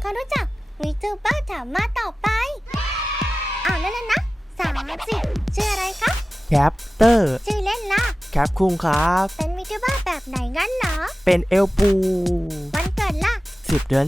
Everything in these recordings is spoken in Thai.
ำความรู้จักวีทูเบอร์ถามมาต่อไปอ้าวนั่นน่ะนะสามสิบชื่ออะไรคะแคปเตอร์ชื่อเล่นล่ะแคปคุงครับ เป็นวีทูเบอร์แบบไหนงั้นเหรอ เป็นเอลปู วันเกิดล่ะ10เดือน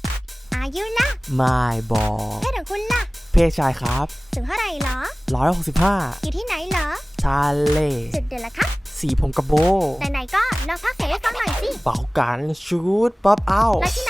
7อายุล่ะไม่บอกเพศของคุณล่ะ เพศชายครับ ถึงเท่าไหร่เหรอ165อยู่ที่ไหนเหรอชาเลจุดเดือนละคะสีผมกระโบไหนๆก็ลองพักเสียงให้ฟังหน่อยสิเป่ากันชูดป๊อปเอาแล้วที่ไหนเหรอ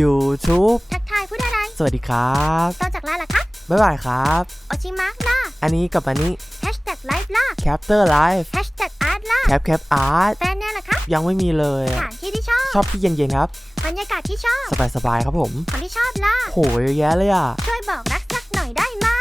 YouTube ทักทายพูดอะไรสวัสดีครับต่อจากล่าล่ะคะบ๊ายบายครับโอชิมาร์กล่ะอันนี้กับอันนี้แฮชแท็กไลฟ์ล่ะแคปเตอร์ไลฟ์แฮชแท็กอาร์ตล่ะแคปแคปอาร์ตแฟนแน่ล่ะคะยังไม่มีเลยสถานที่ที่ชอบ ชอบที่เย็นๆครับบรรยากาศที่ชอบ สบายๆครับผมคนที่ชอบล่ะโหเยอะแยะเลยอะช่วยบอกรักสักหน่อยได้มา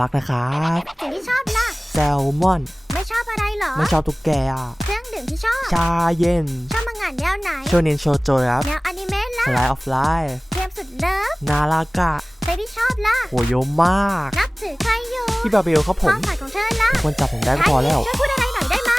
รักนะครับสิ่งที่ชอบล่ะแซลมอน ไม่ชอบอะไรเหรอ ไม่ชอบตุ๊กแกอะเครื่องดื่มที่ชอบ ชาเย็น ชอบมังงะแนวไหน โชเนนโชโจครับ แนวอนิเมะล่ะ สไลด์ออฟไลน์เกมสุดเลิฟนาลากะเพลงที่ชอบล่ะโหเยอะมาก นับถือใครอยู่พี่บาเบลครับคผวามมฝันของเธอล่ะควรจับผมได้ก็พอแล้ว ช่วยพูดอะไรหน่อยได้มา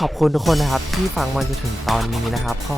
ขอบคุณทุกคนนะครับ ที่ฟังมาจนถึงตอนนี้นะครับ ก็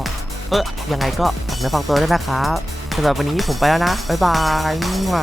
เออยังไงก็ฝากเนื้อฝากตัวด้วยนะครับสำหรับวันนี้ผมไปแล้วนะ บ๊ายบายมั่ว